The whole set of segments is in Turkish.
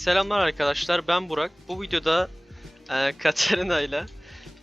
Selamlar arkadaşlar ben Burak. Bu videoda e, Katerina ile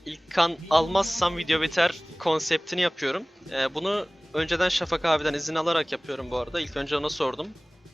ilk kan almazsam video biter konseptini yapıyorum. E, bunu önceden Şafak abiden izin alarak yapıyorum bu arada. İlk önce ona sordum.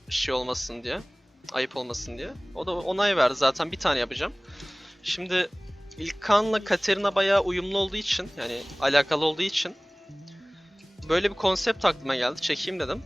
Şey olmasın diye. Ayıp olmasın diye. O da onay verdi zaten bir tane yapacağım. Şimdi İlkan'la Katerina bayağı uyumlu olduğu için yani alakalı olduğu için böyle bir konsept aklıma geldi. Çekeyim dedim.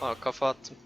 Aa kafa attım.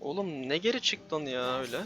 Oğlum ne geri çıktın ya öyle?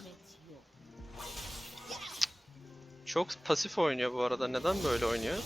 Çok pasif oynuyor bu arada. Neden böyle oynuyor?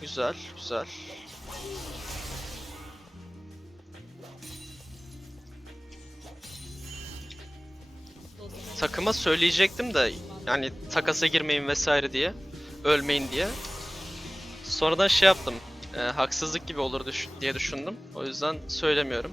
Güzel, güzel. Takıma söyleyecektim de yani takasa girmeyin vesaire diye. Ölmeyin diye. Sonradan şey yaptım. E, haksızlık gibi olur diye düşündüm. O yüzden söylemiyorum.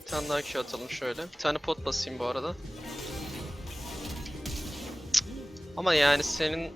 Bir tane daha Q atalım şöyle. Bir tane pot basayım bu arada. Ama yani senin...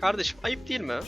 Kardeşim ayıp değil mi?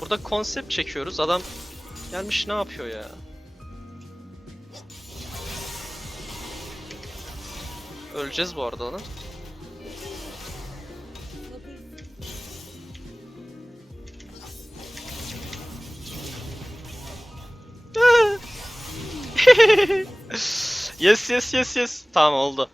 Burada konsept çekiyoruz. Adam gelmiş ne yapıyor ya? Öleceğiz bu arada lan. yes yes yes yes. Tamam oldu.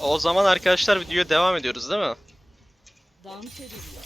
O zaman arkadaşlar videoya devam ediyoruz değil mi?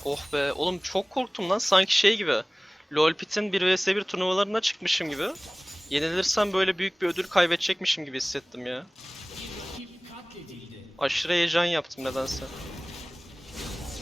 Oh be oğlum çok korktum lan sanki şey gibi. LoLpit'in 1 vs 1 turnuvalarına çıkmışım gibi. Yenilirsem böyle büyük bir ödül kaybedecekmişim gibi hissettim ya. Aşırı heyecan yaptım nedense.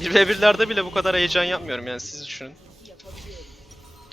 1v1'lerde bile bu kadar heyecan yapmıyorum yani siz düşünün.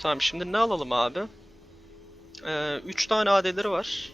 Tamam şimdi ne alalım abi? 3 tane AD'leri var.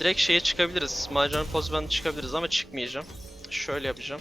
Direkt şeye çıkabiliriz. Maceran Pozban'a çıkabiliriz ama çıkmayacağım. Şöyle yapacağım.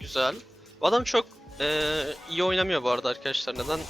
Güzel. Adam çok eee, iyi oynamıyor bu arada arkadaşlar. Neden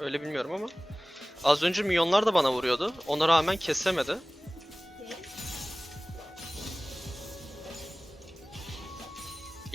öyle bilmiyorum ama. Az önce milyonlar da bana vuruyordu. Ona rağmen kesemedi.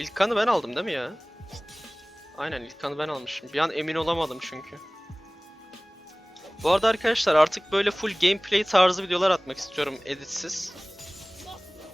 İlk kanı ben aldım değil mi ya? Aynen ilk kanı ben almışım. Bir an emin olamadım çünkü. Bu arada arkadaşlar artık böyle full gameplay tarzı videolar atmak istiyorum editsiz.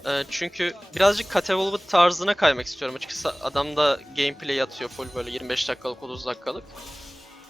Ee, çünkü birazcık Catevolve tarzına kaymak istiyorum açıkçası. Adam da gameplay atıyor full böyle 25 dakikalık 30 dakikalık.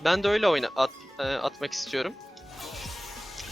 Ben de öyle oyna at, e, atmak istiyorum.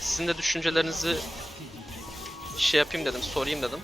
Sizin de düşüncelerinizi şey yapayım dedim, sorayım dedim.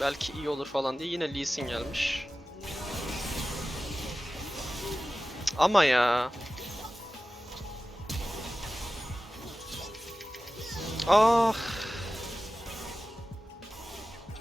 Belki iyi olur falan diye yine Lee Sin gelmiş. Ama ya. Ah.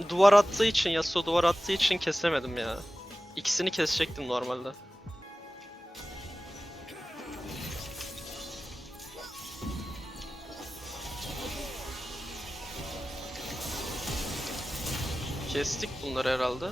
Duvar attığı için, Yasuo duvar attığı için kesemedim ya. İkisini kesecektim normalde. Kestik bunları herhalde.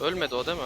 Ölmedi o değil mi?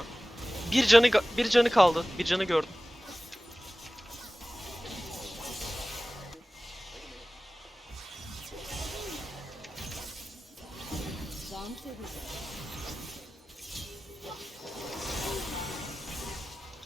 Bir canı bir canı kaldı. Bir canı gördüm.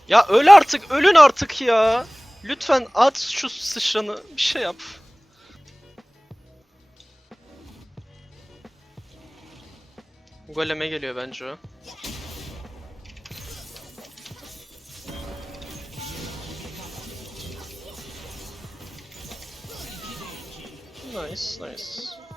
Ya öl artık, ölün artık ya. Lütfen at şu sıçranı, bir şey yap. Goleme geliyor bence o. Nice, nice.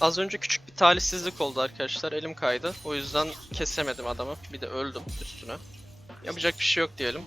Az önce küçük bir talihsizlik oldu arkadaşlar. Elim kaydı. O yüzden kesemedim adamı. Bir de öldüm üstüne. Yapacak bir şey yok diyelim.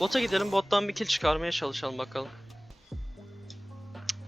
Bota gidelim. Bottan bir kill çıkarmaya çalışalım bakalım.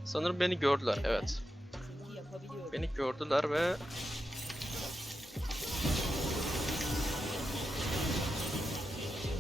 Sanırım beni gördüler. Evet. Beni gördüler ve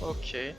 Okey.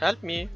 Help me.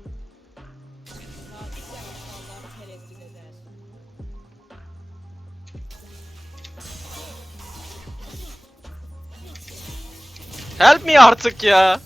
Help me artık ya.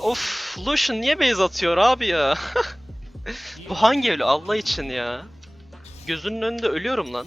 Of, Lucian niye base atıyor abi ya? Bu hangi evli Allah için ya? Gözünün önünde ölüyorum lan.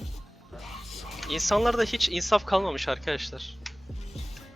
İnsanlarda hiç insaf kalmamış arkadaşlar.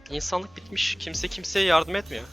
İnsanlık bitmiş. Kimse kimseye yardım etmiyor.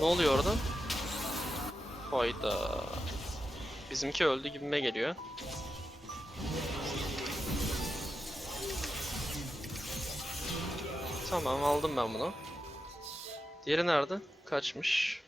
Ne oluyor orada? Hayda. Bizimki öldü gibime geliyor. Tamam aldım ben bunu. Diğeri nerede? Kaçmış.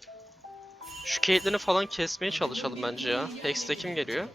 Şu Caitlyn'i falan kesmeye çalışalım bence ya. Hex'te kim geliyor?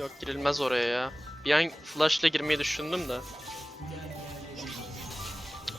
Yok girilmez oraya ya. Bir an flash'la girmeyi düşündüm de.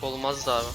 Olmazdı abi.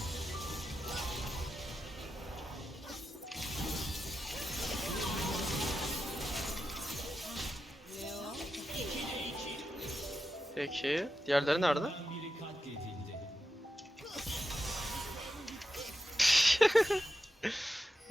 Peki. Diğerleri nerede?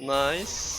nice.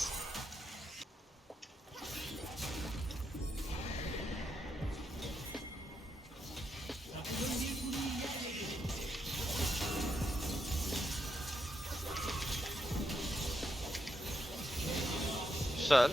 Güzel.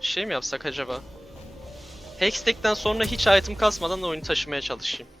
Şey mi yapsak acaba? Hextech'ten sonra hiç item kasmadan oyunu taşımaya çalışayım.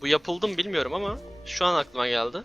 Bu yapıldı mı bilmiyorum ama şu an aklıma geldi.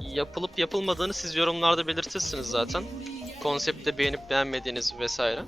Yapılıp yapılmadığını siz yorumlarda belirtirsiniz zaten. Konsepti beğenip beğenmediğiniz vesaire.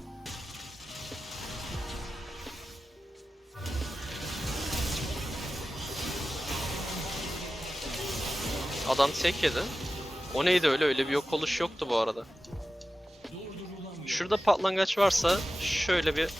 Adam tek yedi. O neydi öyle? Öyle bir yok oluş yoktu bu arada. Şurada patlangaç varsa şöyle bir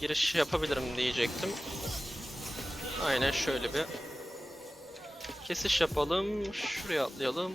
giriş yapabilirim diyecektim. Aynen şöyle bir kesiş yapalım. Şuraya atlayalım.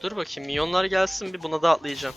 Dur bakayım minyonlar gelsin bir buna da atlayacağım.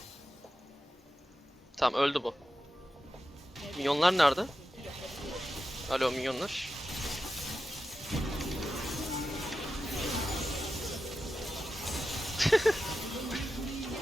Tamam öldü bu. Minyonlar nerede? Alo minyonlar.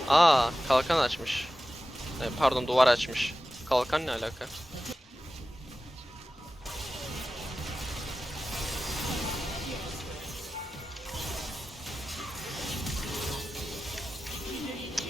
Aa kalkan açmış. E, pardon duvar açmış. Kalkan ne alaka?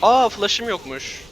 Aa flash'ım yokmuş.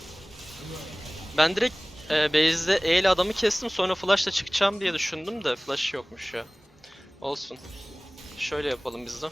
Ben direkt e, base'de E ile adamı kestim sonra flash'la çıkacağım diye düşündüm de flash yokmuş ya. Olsun. Şöyle yapalım biz de.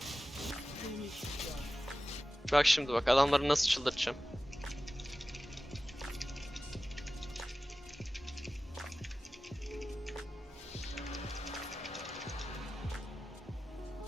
Bak şimdi bak adamları nasıl çıldırtacağım.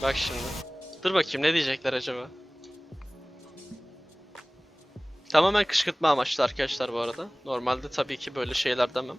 Bak şimdi. Dur bakayım ne diyecekler acaba? Tamamen kışkırtma amaçlı arkadaşlar bu arada. Normalde tabii ki böyle şeyler demem.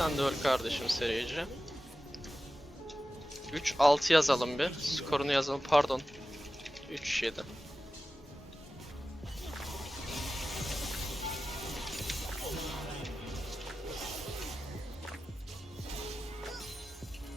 Sen de öl kardeşim serici. 3 6 yazalım bir. Skorunu yazalım. Pardon. 3 7.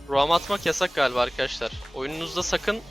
Roam atmak yasak galiba arkadaşlar. Oyununuzda sakın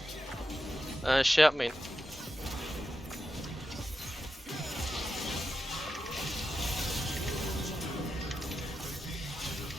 eee, şey yapmayın.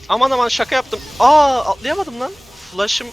Aman aman şaka yaptım. Aa atlayamadım lan. Flash'ım.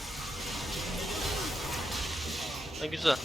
Ne güzel.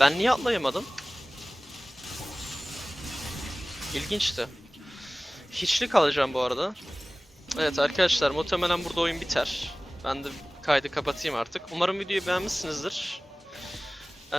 Ben niye atlayamadım? İlginçti. Hiçlik alacağım bu arada. Evet arkadaşlar muhtemelen burada oyun biter. Ben de kaydı kapatayım artık. Umarım videoyu beğenmişsinizdir. Ee,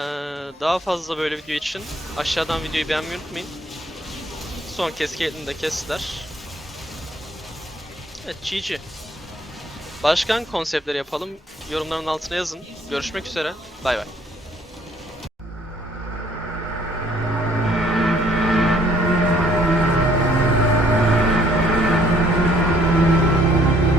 daha fazla böyle video için aşağıdan videoyu beğenmeyi unutmayın. Son kez de kestiler. Evet GG. Başkan konseptleri yapalım. Yorumların altına yazın. Görüşmek üzere. Bay bay.